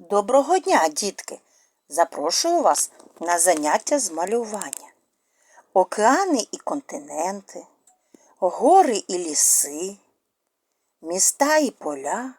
Доброго дня, дітки! Запрошую вас на заняття з малювання. Океани і континенти, гори і ліси, міста і поля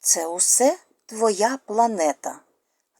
це усе твоя планета,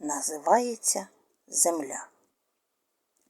називається Земля.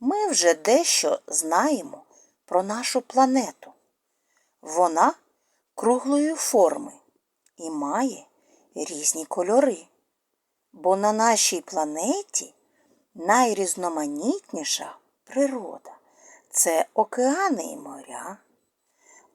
Ми вже дещо знаємо про нашу планету. Вона круглої форми і має різні кольори. Бо на нашій планеті найрізноманітніша природа це океани і моря,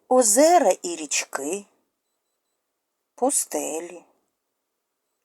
озера і річки, пустелі,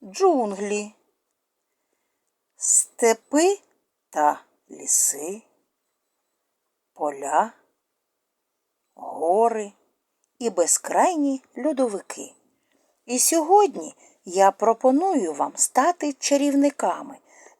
джунглі, степи та ліси, поля, гори і безкрайні льодовики. І сьогодні я пропоную вам стати чарівниками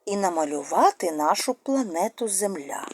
і намалювати нашу планету Земля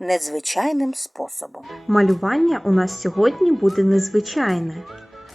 незвичайним способом. Малювання у нас сьогодні буде незвичайне,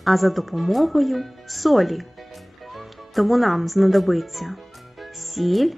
а за допомогою солі. Тому нам знадобиться сіль,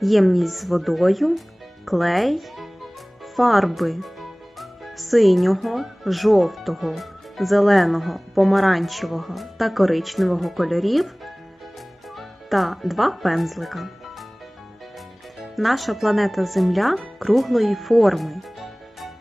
ємність з водою, клей, фарби синього, жовтого, зеленого, помаранчевого та коричневого кольорів та два пензлика. Наша планета Земля круглої форми,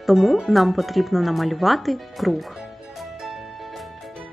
тому нам потрібно намалювати круг.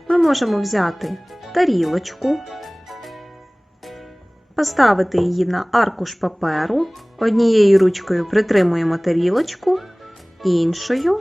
Ми можемо взяти тарілочку, поставити її на аркуш паперу, однією ручкою притримуємо тарілочку, іншою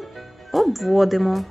обводимо.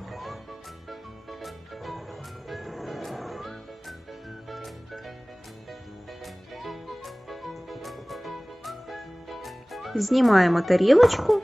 Знімаємо тарілочку.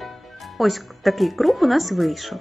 Ось такий круг у нас вийшов.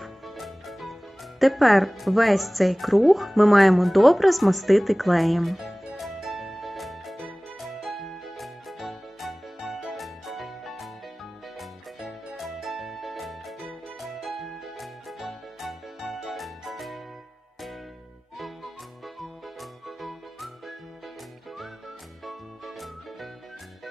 Тепер весь цей круг ми маємо добре змастити клеєм.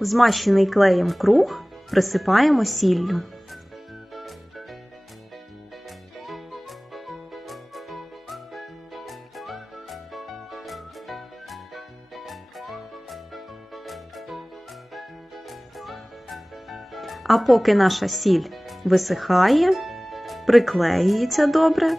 Змащений клеєм круг присипаємо сіллю. А поки наша сіль висихає, приклеюється добре,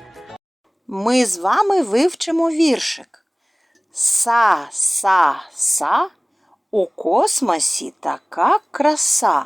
Ми з вами вивчимо віршик. Са, са, са, у космосі така краса.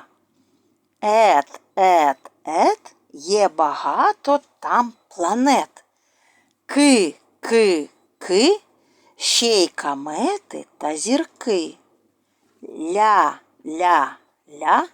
Ет, ет, ет, є багато там планет. Ки, ки, ки, ще й камети та зірки. Ля, ля, ля,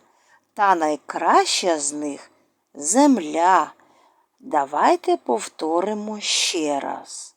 та найкраща з них земля. Давайте повторимо ще раз.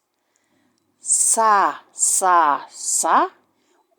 Са, са, са,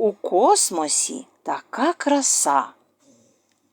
у космосі така краса.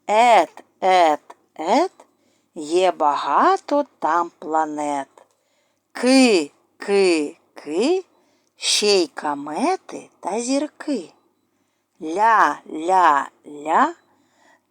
Ет, ет, ет, є багато там планет. Ки, ки, ки, ще й камети та зірки. Ля, ля, ля,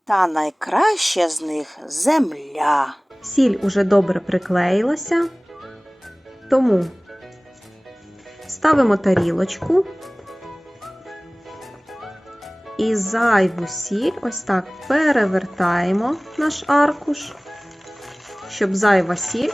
та найкраща з них земля. Сіль уже добре приклеїлася, тому ставимо тарілочку і зайву сіль ось так перевертаємо наш аркуш, щоб зайва сіль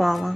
впала.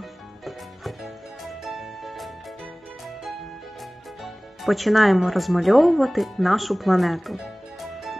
Починаємо розмальовувати нашу планету.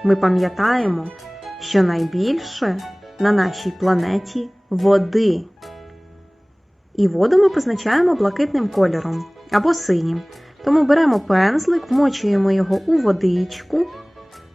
Ми пам'ятаємо, що найбільше на нашій планеті води. І воду ми позначаємо блакитним кольором або синім. Тому беремо пензлик, вмочуємо його у водичку,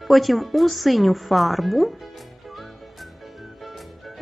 потім у синю фарбу.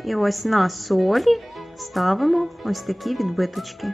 І ось на солі ставимо ось такі відбиточки.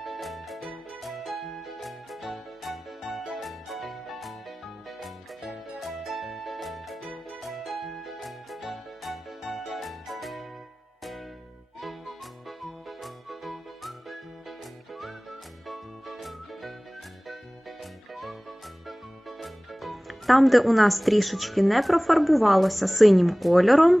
Там, де у нас трішечки не профарбувалося синім кольором,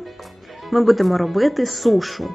ми будемо робити сушу.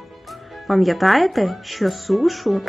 Пам'ятаєте, що сушу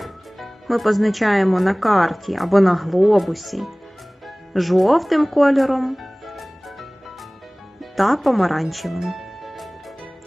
ми позначаємо на карті або на глобусі жовтим кольором та помаранчевим.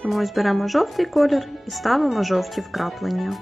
Тому ось беремо жовтий колір і ставимо жовті вкраплення.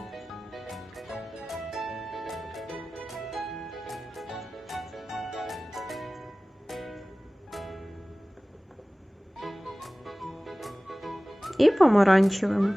І помаранчевим.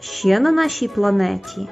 Ще на нашій планеті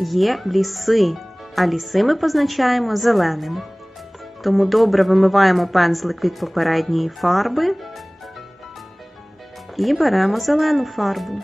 є ліси, а ліси ми позначаємо зеленим. Тому добре вимиваємо пензлик від попередньої фарби і беремо зелену фарбу.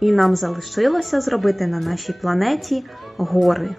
І нам залишилося зробити на нашій планеті гори.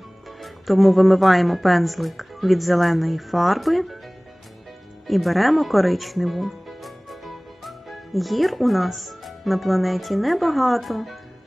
Тому вимиваємо пензлик від зеленої фарби і беремо коричневу. Гір у нас на планеті небагато,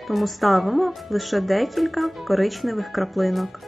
тому ставимо лише декілька коричневих краплинок.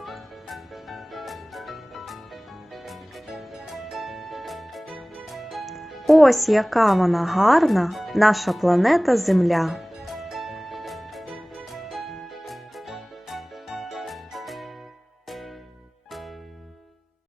Ось яка вона гарна, наша планета Земля.